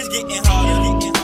It's getting harder.